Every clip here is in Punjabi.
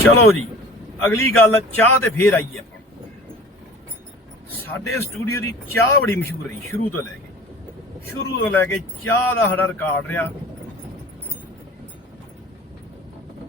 ਚਲੋ ਜੀ, ਅਗਲੀ ਗੱਲ, ਚਾਹ ਤੇ ਫੇਰ ਆਈ ਆਪਾਂ। ਸਾਡੇ ਸਟੂਡੀਓ ਦੀ ਚਾਹ ਬੜੀ ਮਸ਼ਹੂਰ ਰਹੀ, ਸ਼ੁਰੂ ਤੋਂ ਲੈ ਕੇ। ਸ਼ੁਰੂ ਤੋਂ ਲੈ ਕੇ ਚਾਹ ਦਾ ਸਾਡਾ ਰਿਕਾਰਡ ਰਿਹਾ।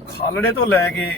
ਖਾਲੜੇ ਤੋਂ ਲੈ ਕੇ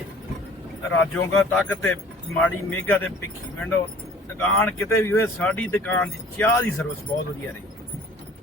ਰਾਜੋਗਾ ਤੱਕ ਤੇ ਮਾੜੀ ਮੇਗਾ ਤੇ ਭਿੱਖੀ ਵਿੰਡੋ ਦੁਕਾਨ ਕਿਤੇ ਵੀ ਹੋਏ, ਸਾਡੀ ਦੁਕਾਨ ਦੀ ਚਾਹ ਦੀ ਸਰਵਿਸ ਬਹੁਤ ਵਧੀਆ ਰਹੀ।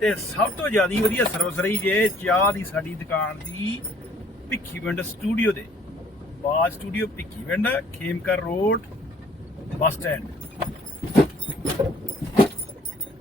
ਤੇ ਸਭ ਤੋਂ ਜ਼ਿਆਦਾ ਵਧੀਆ ਸਰਵਿਸ ਰਹੀ ਜੇ ਚਾਹ ਦੀ ਸਾਡੀ ਦੁਕਾਨ ਦੀ ਭਿੱਖੀ ਵਿੰਡ ਸਟੂਡੀਓ ਦੇ। ਬਾਜ ਸਟੂਡੀਓ ਭਿੱਖੀ ਪਿੰਡ, ਖੇਮਕਰ ਰੋਡ, ਬੱਸ ਸਟੈਂਡ।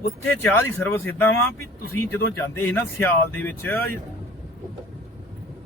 ਉੱਥੇ ਚਾਹ ਦੀ ਸਰਵਿਸ ਇਦਾਂ ਵਾ ਵੀ ਤੁਸੀਂ ਜਦੋਂ ਜਾਂਦੇ ਸੀ ਨਾ ਸਿਆਲ ਦੇ ਵਿੱਚ,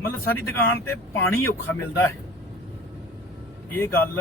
ਮਤਲਬ ਸਾਡੀ ਦੁਕਾਨ ਤੇ ਪਾਣੀ ਔਖਾ ਮਿਲਦਾ ਹੈ। ਇਹ ਗੱਲ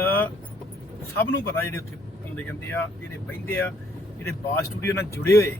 ਸਭ ਨੂੰ ਪਤਾ ਜਿਹੜੇ ਉੱਥੇ ਆਉਂਦੇ ਜਾਂਦੇ ਆ, ਜਿਹੜੇ ਬਹਿੰਦੇ ਆ, ਜਿਹੜੇ ਬਾਜ ਸਟੂਡੀਓ ਨਾਲ ਜੁੜੇ ਹੋਏ।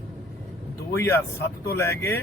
2007 ਤੋਂ ਲੈ ਕੇ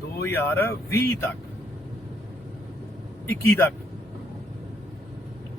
2020 ਤੱਕ 21 ਤੱਕ।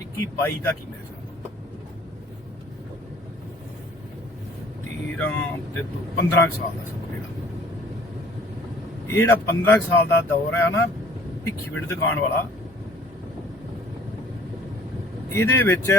21 22 ਤੱਕ ਹੀ ਮੇਰੇ ਸਾਹ 13 ਤੇ 15 ਸਾਲ ਦਾ ਸਮਾਂ ਜਿਹੜਾ ਇਹ ਜਿਹੜਾ 15 ਸਾਲ ਦਾ ਦੌਰ ਹੈ ਨਾ, ਭਿੱਖੀ ਵਿੜ ਦੁਕਾਨ ਵਾਲਾ, ਇਹਦੇ ਵਿੱਚ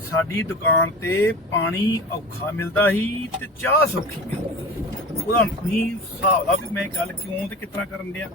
ਸਾਡੀ ਦੁਕਾਨ ਤੇ ਪਾਣੀ ਔਖਾ ਮਿਲਦਾ ਸੀ ਤੇ ਚਾਹ ਸੌਖੀ ਮਿਲਦੀ ਸੀ। ਉਹਦਾ ਨਹੀਂ ਹਿਸਾਬ ਦਾ ਵੀ ਮੈਂ ਗੱਲ ਕਿਉਂ ਤੇ ਕਿਤਨਾ ਕਰਨ ਦਿਆ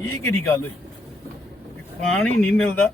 ਇਹ ਕਿਹੜੀ ਗੱਲ ਹੋਈ? ਪਾਣੀ ਨਹੀਂ ਮਿਲਦਾ।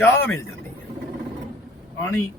ਚਾਹ ਮਿਲ ਜਾਂਦੀ ਹੈ। ਪਾਣੀ,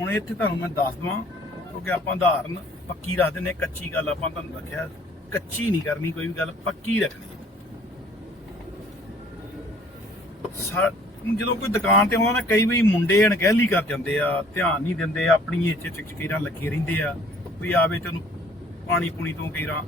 ਹੁਣ ਇੱਥੇ ਤੁਹਾਨੂੰ ਮੈਂ ਦੱਸ ਦਵਾਂ, ਕਿਉਂਕਿ ਆਪਾਂ ਉਦਾਹਰਨ ਪੱਕੀ ਰੱਖ ਦਿੰਦੇ ਕੱਚੀ ਗੱਲ ਆਪਾਂ ਤੁਹਾਨੂੰ ਰੱਖਿਆ ਕੱਚੀ ਨਹੀਂ ਕਰਨੀ ਕੋਈ ਵੀ ਗੱਲ, ਪੱਕੀ ਰੱਖਣੀ ਸਾ- ਜਦੋਂ ਕੋਈ ਦੁਕਾਨ ਤੇ ਆਉਂਦਾ ਨਾ, ਕਈ ਵਾਰੀ ਮੁੰਡੇ ਅਣਗਹਿਲੀ ਕਰ ਜਾਂਦੇ ਆ, ਧਿਆਨ ਨਹੀਂ ਦਿੰਦੇ ਆਪਣੀ ਇੱਥੇ ਚਕਚਕੀਰਾਂ ਲੱਗੇ ਰਹਿੰਦੇ ਆ ਕੋਈ ਆਵੇ ਤੈਨੂੰ ਪਾਣੀ ਪੂਣੀ ਤੋਂ ਕਈਰਾਂ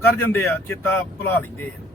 ਕਰ ਜਾਂਦੇ ਆ, ਚੇਤਾ ਭੁਲਾ ਲੈਂਦੇ ਆ।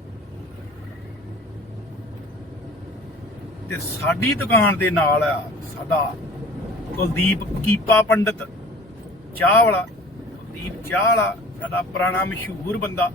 ਤੇ ਸਾਡੀ ਦੁਕਾਨ ਦੇ ਨਾਲ ਆ ਸਾਡਾ ਕੁਲਦੀਪ ਕੀਪਾ ਪੰਡਤ, ਚਾਹ ਵਾਲਾ। ਕੁਲਦੀਪ ਚਾਹ ਵਾਲਾ, ਸਾਡਾ ਪੁਰਾਣਾ ਮਸ਼ਹੂਰ ਬੰਦਾ।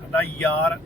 ਸਾਡਾ ਯਾਰ,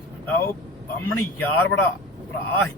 ਸਾਡਾ ਉਹ ਬਾਹਮਣ ਯਾਰ ਬੜਾ ਭਰਾ ਹੈ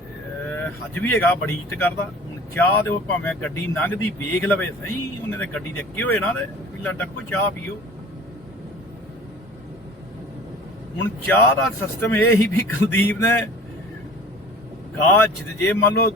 ਤੇ ਅੱਜ ਵੀ ਹੈਗਾ, ਬੜੀ ਇੱਜ਼ਤ ਕਰਦਾ। ਹੁਣ ਚਾਹ ਤੇ ਉਹ ਭਾਵੇਂ ਗੱਡੀ ਲੰਘਦੀ, ਵੇਖ ਲਵੇ, ਸਹੀ ਉਹਨੇ ਤੇ ਗੱਡੀ ਦੇ ਅੱਗੇ ਹੋਏ ਨਾ ਤੇ ਪਹਿਲਾਂ ਡੱਕੋ ਚਾਹ ਪੀਓ। ਹੁਣ ਚਾਹ ਦਾ ਸਿਸਟਮ ਇਹ ਹੀ ਵੀ ਕੁਲਦੀਪ ਨੇ ਗਾ ਜੇ ਮੰਨ ਲਓ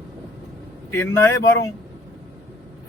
ਤਿੰਨ ਆਏ ਬਾਹਰੋਂ,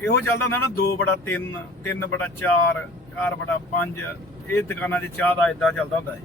ਇਹੋ ਚੱਲਦਾ ਹੁੰਦਾ ਨਾ 2 ਬੜਾ 3 3 ਬੜਾ 4 4 ਬੜਾ 5 ਇਹ ਦੁਕਾਨਾਂ 'ਚ ਚਾਹ ਦਾ ਇਦਾਂ ਚੱਲਦਾ ਹੁੰਦਾ ਹੈ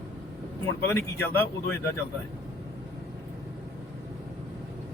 ਹੁਣ ਪਤਾ ਨਹੀਂ ਕੀ ਚੱਲਦਾ, ਉਦੋਂ ਇਦਾਂ ਚੱਲਦਾ ਹੈ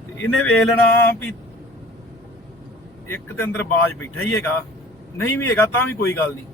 ਤੇ ਇਹਨੇ ਵੇਖ ਲੈਣਾ ਵੀ ਇੱਕ ਤੇ ਅੰਦਰ ਬਾਜ ਬੈਠਾ ਹੀ ਹੈਗਾ, ਨਹੀਂ ਵੀ ਹੈਗਾ ਤਾਂ ਵੀ ਕੋਈ ਗੱਲ ਨਹੀਂ।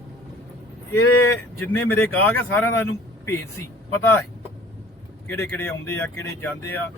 ਇਹ ਜਿੰਨੇ ਮੇਰੇ ਗਾਹਕ ਆ, ਸਾਰਿਆਂ ਦਾ ਇਹਨੂੰ ਭੇਜ ਸੀ। ਪਤਾ ਹੈ ਕਿਹੜੇ ਕਿਹੜੇ ਆਉਂਦੇ ਆ, ਕਿਹੜੇ ਜਾਂਦੇ ਆ।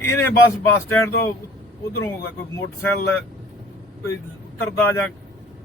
ਇਹਨੇ ਬਸ ਬੱਸ ਸਟੈਂਡ ਤੋਂ ਉਧਰੋਂ ਕੋਈ ਮੋਟਰਸਾਈਕਲ, ਕੋਈ ਉਤਰਦਾ ਜਾਂ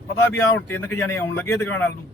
ਪਤਾ ਵੀ ਆ ਹੁਣ ਤਿੰਨ ਕੁ ਜਣੇ ਆਉਣ ਲੱਗੇ ਦੁਕਾਨ ਵੱਲ ਨੂੰ।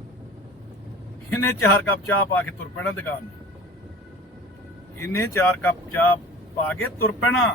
ਇਹਨੇ ਚਾਰ ਕੱਪ ਚਾਹ ਪਾ ਕੇ ਤੁਰ ਪੈਣਾ ਦੁਕਾਨ ਨੂੰ। ਇਹਨੇ ਚਾਰ ਕੱਪ ਚਾਹ ਪਾ ਕੇ ਤੁਰ ਪੈਣਾ।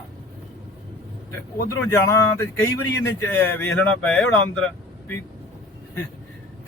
ਤੇ ਉਧਰੋਂ ਜਾਣਾ ਤੇ ਕਈ ਵਾਰੀ ਇਹਨੇ ਵੇਖ ਲੈਣਾ ਪਏ ਹੁਣ ਅੰਦਰ।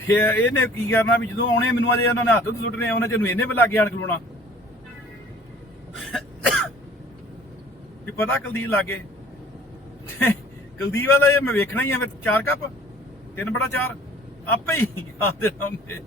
ਵੀ ਇਹਨੇ ਕੀ ਕਰਨਾ ਵੀ ਜਦੋਂ ਆਉਣੇ ਮੈਨੂੰ ਅਜੇ ਇਹਨਾਂ ਨੇ ਹੱਥ ਸੁੱਟਨੇ ਉਹਨਾਂ ਚ ਨੂੰ ਇਹਨੇ ਵੀ ਲੱਗ ਆਣ ਖਲੋਣਾ। ਵੀ ਪਤਾ ਕੁਲਦੀਪ ਲਾਗੇ? ਕੁਲਦੀਪ ਵਾਲਾ ਇਹ ਮੈਂ ਵੇਖਣਾ ਹੀ ਆ, ਫਿਰ ਚਾਰ ਕੱਪ? ਤਿੰਨ ਬੜਾ ਚਾਰ? ਆਪੇ ਹੀ ਆਦੇ ਹੁੰਦੇ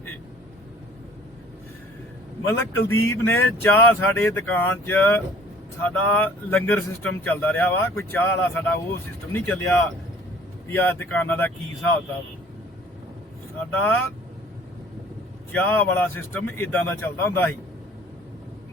ਮਤਲਬ ਕੁਲਦੀਪ ਨੇ ਚਾਹ ਸਾਡੇ ਦੁਕਾਨ 'ਚ, ਸਾਡਾ ਲੰਗਰ ਸਿਸਟਮ ਚੱਲਦਾ ਰਿਹਾ ਵਾ, ਕੋਈ ਚਾਹ ਵਾਲਾ ਸਾਡਾ ਉਹ ਸਿਸਟਮ ਨਹੀਂ ਚੱਲਿਆ, ਵੀ ਆ ਦੁਕਾਨਾਂ ਦਾ ਕੀ ਹਿਸਾਬ ਦਾ ਸਾਡਾ ਚਾਹ ਵਾਲਾ ਸਿਸਟਮ ਇਦਾਂ ਦਾ ਚੱਲਦਾ ਹੁੰਦਾ ਸੀ।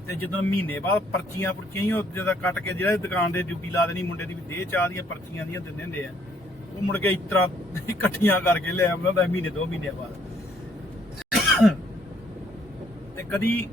ਤੇ ਜਦੋਂ ਮਹੀਨੇ ਬਾਅਦ ਪਰਚੀਆਂ ਪਰਚੀਆਂ ਹੀ ਉਹ ਜਦੋਂ ਕੱਟ ਕੇ ਜਿਹੜਾ ਦੁਕਾਨ ਦੇ ਡਿਊਟੀ ਲਾ ਦੇਣੀ, ਮੁੰਡੇ ਦੀ ਵੀ ਦੇ ਚਾਹ ਦੀਆਂ ਪਰਚੀਆਂ ਦੀਆਂ ਦਿੰਦੇ ਹੁੰਦੇ ਆ। ਉਹ ਮੁੜ ਕੇ ਇਸ ਇਕੱਠੀਆਂ ਕਰਕੇ ਲੈ ਆਉਂਦਾ ਹੁੰਦਾ ਮਹੀਨੇ, ਦੋ ਮਹੀਨੇ ਬਾਅਦ। ਤੇ ਕਦੀ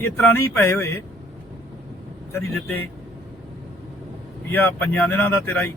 ਇਸ ਤਰ੍ਹਾਂ ਨਹੀਂ ਪਏ ਹੋਏ। ਕਦੀ ਦਿੱਤੇ ਜਾਂ ਪੰਜਾਂ ਦਿਨਾਂ ਦਾ ਤੇਰਾ ਹੀ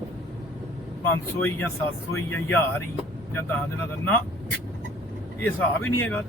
500 ਹੀ ਜਾਂ 700 ਹੀ ਜਾਂ 1000 ਹੀ। ਜਾਂ 10 ਦਿਨਾਂ ਦਾ ਨਾ ਇਹ ਹਿਸਾਬ ਹੀ ਨਹੀਂ ਹੈਗਾ।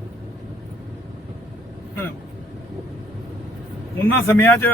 ਉਹਨਾਂ ਸਮਿਆਂ 'ਚ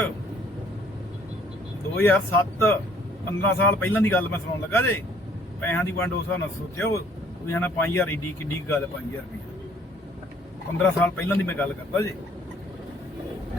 2007 15 ਸਾਲ ਪਹਿਲਾਂ ਦੀ ਗੱਲ ਮੈਂ ਸੁਣਾਉਣ ਲੱਗਾ ਜੇ। ਪੈਸਿਆਂ ਦੀ ਵੰਡ ਉਸ ਹਿਸਾਬ ਨਾਲ ਸੋਚਿਓ ਉਹ ਜਾਨਾ 5000 ਈਡੀ ਕਿੱਡੀ ਕੁ ਗੱਲ 5000 ਰੁਪਏ 15 ਸਾਲ ਪਹਿਲਾਂ ਦੀ ਮੈਂ ਗੱਲ ਕਰਦਾ ਜੇ।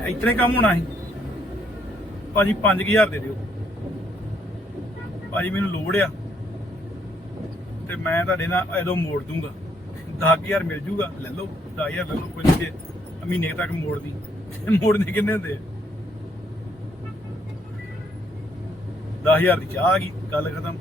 ਇਤਨੇ ਕੰਮ ਹੋਣਾ ਸੀ। ਭਾਜੀ 5000 ਦੇ ਦਿਓ। ਭਾਜੀ ਮੈਨੂੰ ਲੋੜ ਆ। ਤੇ ਮੈਂ ਤੁਹਾਡੇ ਨਾਲ ਐਦੋਂ ਮੋੜ ਦੂੰਗਾ। 10000 ਮਿਲ ਜੂਗਾ। ਲੈ ਲਓ 10000 ਲੈ ਲਓ, ਕੋਈ ਨਹੀਂ ਮਹੀਨੇ ਤੱਕ ਮੋੜ ਦੀ ਮੋੜਨੇ ਕਿੰਨੇ ਹੁੰਦੇ 10000 ਦੀ ਚਾਹ ਆ ਗਈ, ਗੱਲ ਖਤਮ।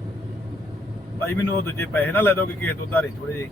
ਭਾਈ, ਮੈਨੂੰ ਉਹ ਦੂਜੇ ਪੈਸੇ ਨਾ ਲੈ ਦੋ ਕਿ ਕਿਸੇ ਤੋਂ ਧਾਰੇ ਥੋੜੇ ਜੇ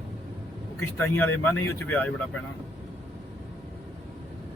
ਉਹ ਕਿਸ਼ਤਾਂ ਵਾਲੇ ਮੈਂ ਨਹੀਂ ਉਹ ਚ ਵਿਆਜ ਬੜਾ ਪੈਣਾ।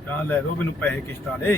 ਜਾਂ ਲੈ ਦੋ ਮੈਨੂੰ ਪੈਸੇ ਕਿਸ਼ਤਾਂ ਦੇ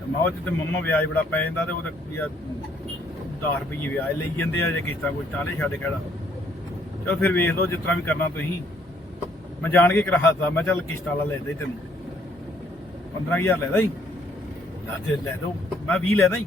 ਤੇ ਮੈਂ ਤੇ ਮੰਮਾ ਵਿਆਜ ਬੜਾ ਪੈ ਜਾਂਦਾ ਤੇ ਉਹ ਤਾਂ ਕੀ ਆ 10 ਰੁਪਏ ਵਿਆਜ ਲਈ ਜਾਂਦੇ ਆ, ਜੇ ਕਿਸ਼ਤਾਂ ਕੋਈ ਟਾਲੇ ਛੱਡ ਕਿਹੜਾ ਚਲੋ ਫਿਰ ਵੇਖ ਲਓ ਜਿਸ ਤਰ੍ਹਾਂ ਵੀ ਕਰਨਾ ਤੁਸੀਂ। ਮੈਂ ਜਾਣ ਕੇ ਕਰਾਤਾ ਮੈਂ ਚੱਲ ਕਿਸ਼ਤਾਂ ਵਾਲਾ ਲੈ ਦੇ ਤੈਨੂੰ। 15000 ਲੈ ਦਾਈ। ਤੇ ਲੈ ਦੋ, ਮੈਂ 20 ਲੈ ਦਾਈ।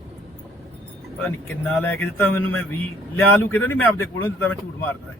ਪਤਾ ਨਹੀਂ ਕਿੰਨਾ ਲੈ ਕੇ ਦਿੱਤਾ ਮੈਨੂੰ ਮੈਂ 20 ਲਿਆ ਲੂ ਕਿਤੇ ਨਹੀਂ ਮੈਂ ਆਪਦੇ ਕੋਲੋਂ ਦਿੱਤਾ, ਮੈਂ ਝੂਠ ਮਾਰਦਾ।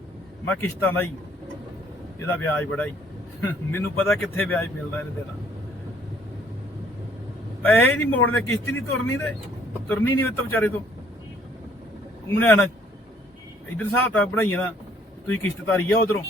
ਮੈਂ ਕਿਸ਼ਤਾਂ ਦਾ ਹੀ। ਇਹਦਾ ਵਿਆਜ ਬੜਾ ਹੀ। ਮੈਨੂੰ ਪਤਾ ਕਿੱਥੇ ਵਿਆਜ ਮਿਲਦਾ ਇਹਦੇ ਦਾ ਪੈਸੇ ਨਹੀਂ ਮੋੜਦੇ ਕਿਸ਼ਤ ਨਹੀਂ ਤੁਰਨੀ ਤੇ। ਤੁਰਨੀ ਨਹੀਂ ਉੱਤੇ ਵਿਚਾਰੇ ਤੋਂ। ਉਹਨੇ ਆਣਾ ਇਧਰ ਹਿਸਾਬ ਤਾਂ ਬਣਾਈਏ ਨਾ, ਤੁਸੀਂ ਕਿਸ਼ਤ ਤਾਰੀ ਆ ਉਧਰੋਂ।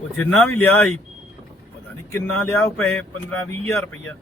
ਉਹ ਜਿੰਨਾ ਵੀ ਲਿਆ ਸੀ, ਪਤਾ ਨਹੀਂ ਕਿੰਨਾ ਲਿਆ, ਉਹ ਪੈਸੇ 15 20000 ਰੁਪਇਆ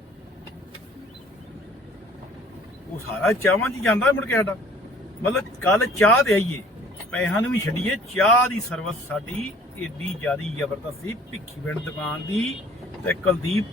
ਉਹ ਸਾਰਾ ਚਾਹਾਂ 'ਚ ਜਾਂਦਾ ਮੁੜ ਕੇ ਸਾਡਾ। ਮਤਲਬ ਕੱਲ ਚਾਹ ਤੇ ਆਈਏ, ਪੈਸਿਆਂ ਨੂੰ ਵੀ ਛੱਡੀਏ, ਚਾਹ ਦੀ ਸਰਵਿਸ ਸਾਡੀ ਏਡੀ ਜਿਆਦੀ ਜ਼ਬਰਦਸਤ ਸੀ। ਭਿੱਖੀ ਪਿੰਡ ਦੁਕਾਨ ਦੀ ਤੇ ਕੁਲਦੀਪ,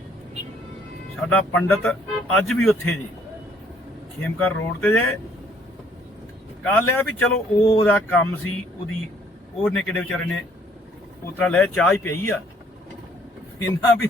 ਸਾਡਾ ਪੰਡਤ ਅੱਜ ਵੀ ਉੱਥੇ ਜੀ। ਖੇਮਕਰ ਰੋਡ ਤੇ ਜੇ। ਕੱਲ ਆ ਵੀ ਚਲੋ ਉਹ ਉਹਦਾ ਕੰਮ ਸੀ, ਉਹਦੀ ਉਹਨੇ ਕਿਹੜੇ ਵਿਚਾਰੇ ਨੇ ਉਤਰਾ ਲੈ, ਚਾਹ ਹੀ ਪਈ ਆ। ਇਹਨਾਂ ਵੀ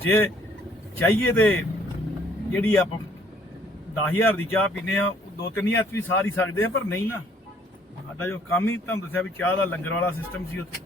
ਜੇ- ਚਾਹੀਏ ਤੇ ਜਿਹੜੀ ਆਪਾਂ 10000 ਦੀ ਚਾਹ ਪੀਨੇ ਆ, ਉਹ ਦੋ ਤਿੰਨ ਹਜ਼ਾਰ 'ਚ ਵੀ ਸਾਰ ਹੀ ਸਕਦੇ ਆ, ਪਰ ਨਹੀਂ ਨਾ। ਸਾਡਾ ਜੋ ਕੰਮ ਹੀ, ਤੁਹਾਨੂੰ ਦੱਸਿਆ ਵੀ ਚਾਹ ਦਾ ਲੰਗਰ ਵਾਲਾ ਸਿਸਟਮ ਸੀ ਉੱਥੇ।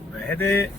ਵੈਸੇ ਤੇ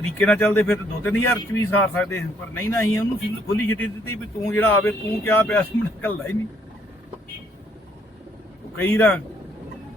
ਤਰੀਕੇ ਨਾਲ ਚੱਲਦੇ ਫਿਰ ਤਾਂ ਦੋ ਤਿੰਨ ਹਜ਼ਾਰ 'ਚ ਵੀ ਸਾਰ ਸਕਦੇ ਸੀ, ਪਰ ਨਹੀਂ ਨਾ ਅਸੀਂ ਉਹਨੂੰ ਖੁੱਲੀ- ਛਿੱਟੀ ਦਿੱਤੀ ਵੀ ਤੂੰ ਜਿਹੜਾ ਆਵੇ ਤੂੰ ਚਾਹ ਪਿਆ ਸੀ ਕੱਲਾ ਹੀ ਨਹੀਂ। ਉਹ ਕਈ ਰਾਂ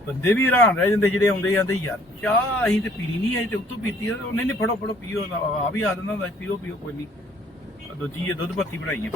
ਬੰਦੇ ਵੀ ਹੈਰਾਨ ਰਹਿ ਜਾਂਦੇ ਜਿਹੜੇ ਆਉਂਦੇ ਜਾਂਦੇ ਯਾਰ ਚਾਹ ਅਸੀਂ ਤੇ ਪੀਣੀ ਨਹੀਂ ਅਸੀਂ ਤੇ ਉੱਤੋਂ ਪੀਤੀ ਆ ਉਹਨੇ ਨਹੀਂ ਫੜੋ ਫੜੋ ਪੀਓ ਆ ਵੀ ਆ ਦਿੰਦਾ ਹੁੰਦਾ ਪੀਓ ਪੀਓ ਕੋਈ ਨਹੀਂ। ਦੂਜੀ ਇਹ ਦੁੱਧ ਪੱਤੀ ਬਣਾਈ ਆ।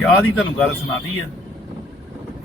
ਚਾਹ ਦੀ ਤੁਹਾਨੂੰ ਗੱਲ ਸੁਣਾਦੀ ਆ।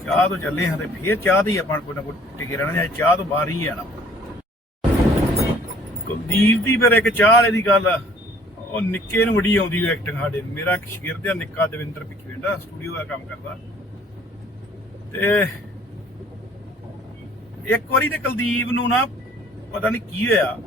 ਚਾਹ ਤੋਂ ਚੱਲੇ ਹਾਂ ਤੇ ਫੇਰ ਚਾਹ ਦੀ ਆਪਾਂ ਕੋਈ ਨਾ ਕੋਈ ਟਿਕੇ ਰਹਿਣਾ ਜਾਂ ਚਾਹ ਤੋਂ ਬਾਹਰ ਹੀ ਆਣਾ ਕੁਲਦੀਪ ਦੀ ਫਿਰ ਇੱਕ ਚਾਹ ਵਾਲੇ ਦੀ ਗੱਲ ਆ। ਉਹ ਨਿੱਕੇ ਨੂੰ ਬੜੀ ਆਉਂਦੀ ਐਕਟਿੰਗ ਸਾਡੇ ਨੂੰ। ਮੇਰਾ ਇੱਕ ਸ਼ਗਿਰਦ ਆ, ਨਿੱਕਾ ਦਵਿੰਦਰ ਪਿੱਛੇਂਡਾ ਸਟੂਡੀਓ ਦਾ ਕੰਮ ਕਰਦਾ। ਤੇ ਇੱਕ ਵਾਰੀ ਤੇ ਕੁਲਦੀਪ ਨੂੰ ਨਾ ਪਤਾ ਨਹੀਂ ਕੀ ਹੋਇਆ।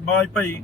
ਬਾਜ ਭਾਈ,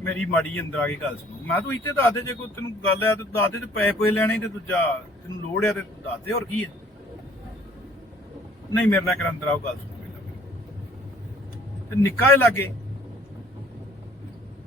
ਮੇਰੀ ਮਾੜੀ ਅੰਦਰ ਆ ਕੇ ਗੱਲ ਸੁਣੋ। ਮੈਂ ਤੂੰ ਇੱਥੇ ਦੱਸ ਦੇ, ਜੇ ਕੋਈ ਤੈਨੂੰ ਗੱਲ ਆ, ਤੇ ਦੱਸ ਦੇ, ਤੇ ਪੈਸੇ ਪੋਏ ਲੈਣੇ ਤੇ ਦੂਜਾ ਤੈਨੂੰ ਲੋੜ ਆ ਤੇ ਦੱਸ ਦੇ, ਹੋਰ ਕੀ ਹੈ ਨਹੀਂ, ਮੇਰੇ ਨਾਲ ਕਰ ਅੰਦਰ ਆਓ, ਗੱਲ ਸੁਣੋ। ਤੇ ਨਿੱਕਾ ਹੀ ਲਾਗੇ।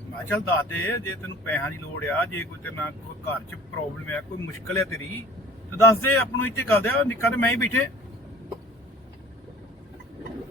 ਮੈਂ ਕਿਹਾ ਚੱਲ ਦੱਸ ਦੇ, ਜੇ ਤੈਨੂੰ ਪੈਸਿਆਂ ਦੀ ਲੋੜ ਆ, ਜੇ ਕੋਈ ਤੇਰੇ ਨਾਲ ਕੋਈ ਘਰ 'ਚ ਪ੍ਰੋਬਲਮ ਆ, ਕੋਈ ਮੁਸ਼ਕਲ ਆ ਤੇਰੀ, ਤੇ ਦੱਸ ਦੇ ਆਪ ਨੂੰ ਇੱਥੇ ਕਰ ਦਿਆ, ਨਿੱਕਾ ਤੇ ਮੈਂ ਹੀ ਬੈਠੇ।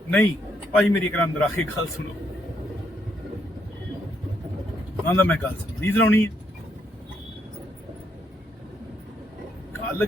ਨਹੀਂ, ਭਾਈ ਮੇਰੀ ਕਰ ਅੰਦਰ ਆ ਕੇ ਗੱਲ ਸੁਣੋ। ਆਂਦਾ ਮੈਂ ਗੱਲ ਸੁਣੀ ਸੁਣਾਉਣੀ। ਹੈ ਗੱਲ,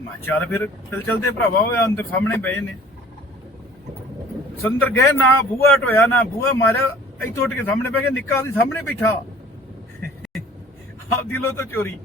ਮੈਂ ਚੱਲ ਫਿਰ, ਚੱਲ ਚਲਦੇ ਭਰਾਵਾ, ਉਹ ਅੰਦਰ ਸਾਹਮਣੇ ਬਏ ਨੇ ਸੰਦਰ ਗਏ, ਨਾ ਬੂਹਾ ਢੋਇਆ ਨਾ ਬੂਹਾ ਮਾਰਿਆ, ਇੱਥੋਂ ਉੱਠ ਕੇ ਸਾਹਮਣੇ ਬਹਿ ਗਿਆ ਨਿੱਕਾ ਉਹਦੀ ਸਾਹਮਣੇ ਬੈਠਾ। ਆਪ ਦਿਲੋਂ ਤੋਂ ਚੋਰੀ।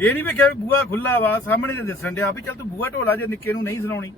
ਇਹ ਨਹੀਂ ਵੇਖਿਆ ਬੂਹਾ ਖੁੱਲਾ ਵਾ, ਸਾਹਮਣੇ ਤੇ ਦਿਸਣ ਡਿਆ ਵੀ ਚੱਲ ਤੂੰ ਬੂਹਾ ਢੋਲਾ ਜੇ ਨਿੱਕੇ ਨੂੰ ਨਹੀਂ ਸੁਣਾਉਣੀ।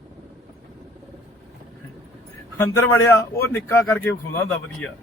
ਅੰਦਰ ਵੜਿਆ, ਉਹ ਨਿੱਕਾ ਕਰਕੇ ਖੁੱਲਾ ਹੁੰਦਾ, ਵਧੀਆ।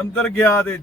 ਅੰਦਰ ਗਿਆ ਤੇ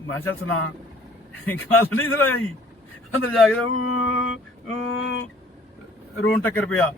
ਮੈਂ ਚੱਲ ਸੁਣਾ। ਗੱਲ ਨਹੀਂ ਸੁਣਾਈ। ਅੰਦਰ ਜਾ ਕੇ ਰੋਣ ਟੱਕਰ ਪਿਆ।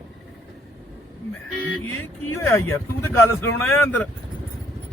ਮੈਂ ਇਹ ਕੀ ਹੋਇਆ ਯਾਰ? ਤੂੰ ਤੇ ਗੱਲ ਸੁਣਾਉਣਾ ਆ ਅੰਦਰ।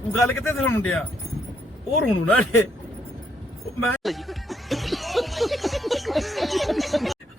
ਤੂੰ ਗੱਲ ਕਿੱਥੇ ਸੁਣਾਉਣ ਡਿਆ? ਉਹ ਰੋਣੂ ਨਾ ਡੇ ਉਹ ਮੈਂ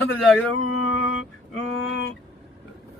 ਅੰਦਰ ਜਾ ਕੇ ਤਾਂ ਊ,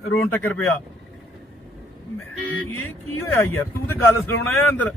ਰੋਣ ਟੱਕਰ ਪਿਆ। ਮੈਂ ਇਹ ਕੀ ਹੋਇਆ ਯਾਰ? ਤੂੰ ਤੇ ਗੱਲ ਸੁਣਾਉਣਾ ਆ ਅੰਦਰ।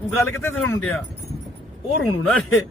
ਤੂੰ ਗੱਲ ਕਿੱਥੇ ਸੁਣਾਉਣ ਡਿਆ? ਉਹ ਰੋਣੂ ਨਾ ਡੇ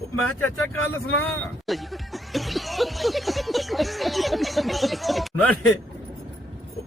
ਉਹ ਮੈਂ ਕਿਹਾ, ਚਾਚਾ ਗੱਲ ਸੁਣਾ। ਨਾ ਡੇ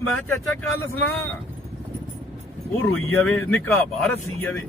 ਮੈਂ ਕਿਹਾ, ਚਾਚਾ ਕੱਲ ਸੁਣਾ। ਉਹ ਰੋਈ ਜਾਵੇ ਨਿੱਕਾ ਬਾਹਰ ਸੀ ਜਾਵੇ।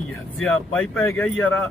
ਯਾਰ ਸਿਆਪਾ ਹੀ ਪੈ ਗਿਆ ਯਾਰਾ।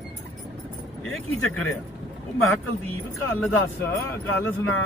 ਇਹ ਕੀ ਚੱਕਰ ਆ? ਉਹ ਮੈਂ ਕਿਹਾ, ਕੁਲਦੀਪ ਕੱਲ ਦੱਸ ਗੱਲ ਸੁਣਾ।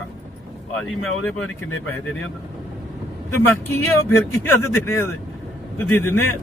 ਭਾਜੀ ਮੈਂ ਉਹਦੇ ਪਤਾ ਨਹੀਂ ਕਿੰਨੇ ਪੈਸੇ ਦੇਣੇ ਆ। ਤੇ ਮੈਂ ਕੀ ਆ ਫਿਰ ਕੀ ਆ ਦੇਣੇ ਆ ਉਹਦੇ? ਤੇ ਦੇ ਦਿੰਨੇ ਆ।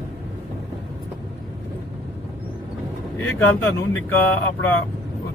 ਇਹ ਗੱਲ ਤੁਹਾਨੂੰ ਨਿੱਕਾ ਆਪਣਾ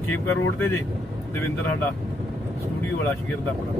ਖੇਪਕਰ ਰੋਡ ਤੇ ਜੇ ਦਵਿੰਦਰ ਸਾਡਾ। ਸਟੂਡੀਓ ਵਾਲਾ ਸ਼ਗਿਰਦ ਆਪਣਾ।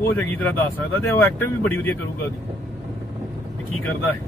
ਉਹ ਚੰਗੀ ਤਰ੍ਹਾਂ ਦੱਸ ਸਕਦਾ ਤੇ ਉਹ ਐਕਟਿੰਗ ਵੀ ਬੜੀ ਵਧੀਆ ਕਰੂਗਾ ਉਹਦੀ। ਕੀ ਕਰਦਾ ਹੈ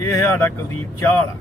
ਇਹ ਸਾਡਾ ਕੁਲਦੀਪ ਚਾਹਲਾ।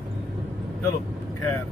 ਚਲੋ, ਖੈਰ।